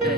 对，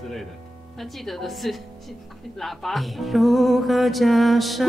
之类的。他记得的是 喇叭。如何加深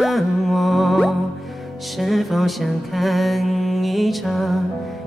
我？是否想看一场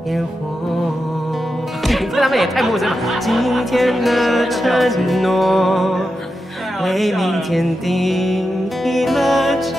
烟火？你对他们也太陌生了。今天的承诺，为明天定义了结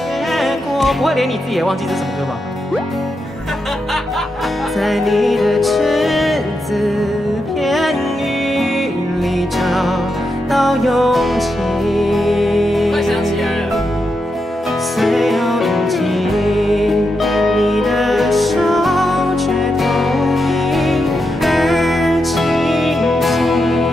果。不会连你自己也忘记这什么歌吧？在你的只字片语里找到勇气。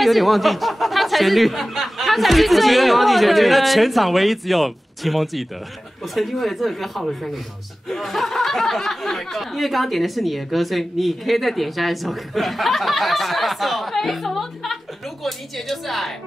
是有点忘记他才旋律？他才是最有忘记旋律那全场唯一只有清风记得。我曾经为了这个歌耗了三个小时。因为刚刚点的是你的歌，所以你可以再点下一首歌。没什么他。如果你姐就是矮，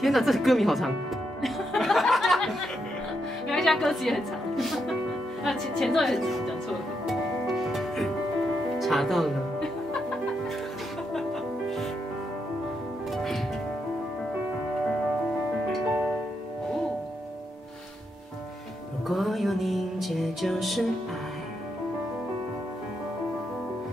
天哪，这歌名好长。没关系，他歌词也很长，那前前奏也很长，讲错了。查到了。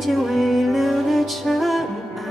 听见微凉的尘埃，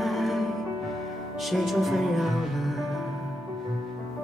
水珠纷扰了，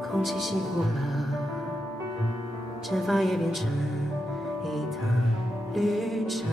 空气稀薄了，蒸发也变成一趟旅程。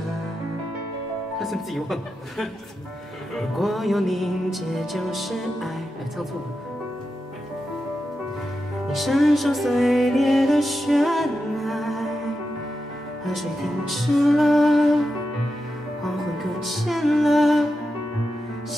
他是不是自己忘了？如果有凝结就是爱，哎，唱错了。你伸手碎裂的悬崖，河水停止了，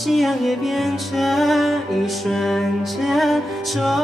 夕阳也变成一瞬间，说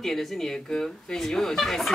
点的是你的歌，所以你拥有下一次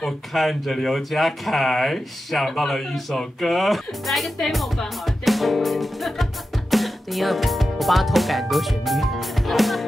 我看着刘家凯，想到了一首歌。来一个 demo 版好了，demo 版。因为我帮他偷改很多旋律。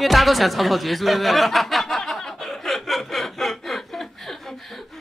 因为大家都想草草结束，对不对？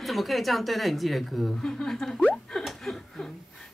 你 怎么可以这样对待你自己的歌？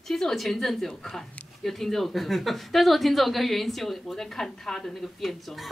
其实我前阵子有看，有听这首歌，但是我听这首歌原因是我我在看他的那个变装。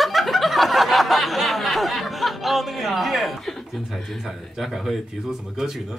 哦，那个影片，精彩精彩的，嘉凯会提出什么歌曲呢？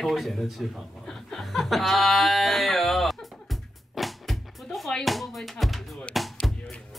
偷闲的翅膀吗？哎呦，我都怀疑我会不会唱。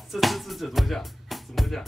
这这这怎么讲？怎么讲？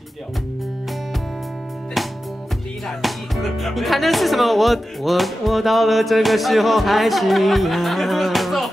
低调。低啦低。你弹的是什么？我我我到了这个时候还是一样，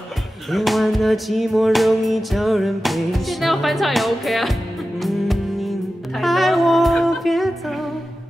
夜晚的寂寞容易叫人悲现在伤。要翻唱也 OK 啊。嗯，你爱我别走，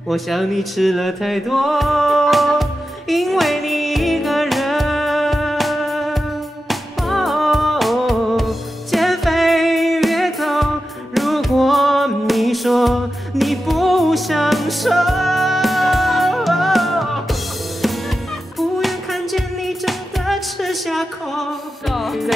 我想你吃了太多，因为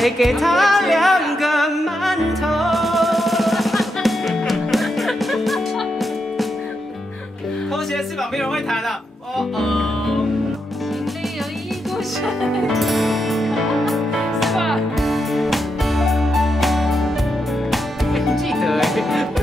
再给他两个馒头。偷闲的翅膀没人会弹了。哦哦。心里有一股声，是吧？你记得哎。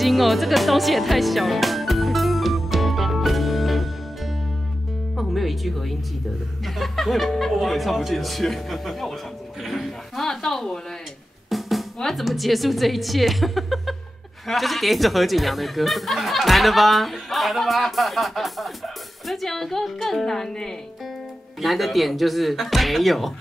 哦，这个东西也太小了。哦，我没有一句合音记得的。我也唱不进去。那我唱怎么啊？啊，到我了哎，我要怎么结束这一切？就是点一首何景阳的歌，难的吧？难的吧？何景阳的歌更难呢。难的点就是没有。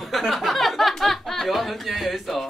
有啊，何景阳有一首，啊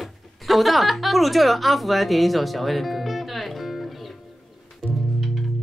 我知道，不如就由阿福来点一首小薇的歌。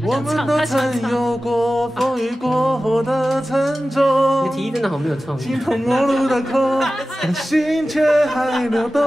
对，我们都曾有过风雨过后的沉重的，提议真的好没有创意形。同陌路的空，但心却还流动。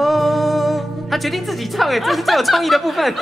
他决定自己唱，哎，这是最有创意的部分。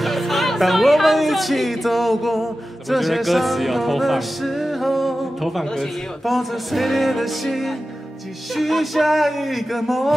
当我们一起走过这些伤痛的时候，偷放歌词，抱着碎裂的心，继续下一个梦。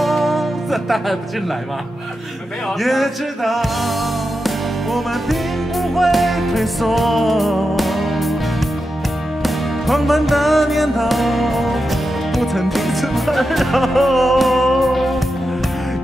这带不进来吗？没有。也知道我们并退缩，狂奔的念头不曾停止温柔，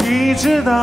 一直到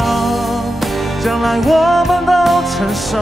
将来我们都成熟。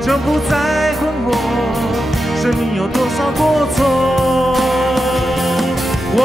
就不再困惑，生命有多少过错？哦，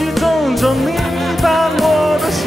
去种种你放我的手，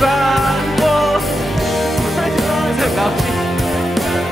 放我。很高兴。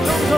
种种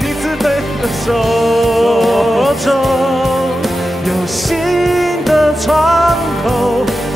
你自卑的手，中有新的窗口，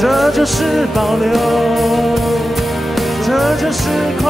这就是保留，这就是。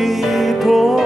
寄托。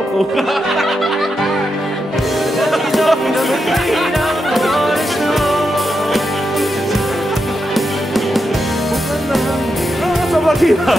怎么听了？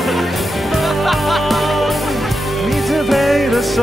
你支配的手，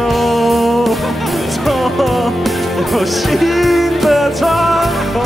中有新的窗口，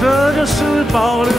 这就是保留，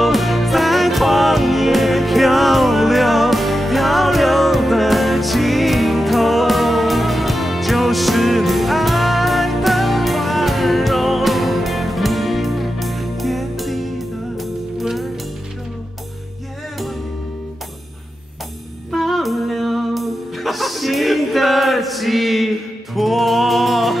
新的寄托。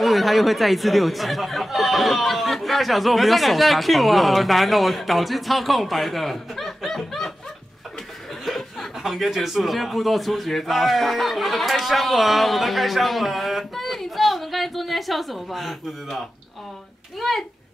我以为他又会再一次六级。我刚才想说我们有手现在残 Q 啊好难哦，我脑筋超空白的。好，应该结束了吧。今天不多出绝招。哎，我们的开箱文，我们的开箱文，但是你知道我们刚才中间在笑什么吧？不知道。哦，因为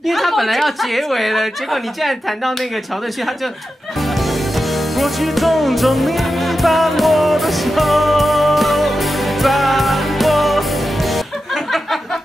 因为他本来要结尾了，结果你竟然谈到那个乔振旭，他就过去种种，你当我的手，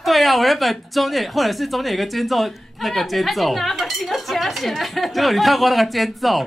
对啊，我原本中间或者是中间有个间奏，那个间奏，拿把琴都夹起来，结果你跳过那个间奏，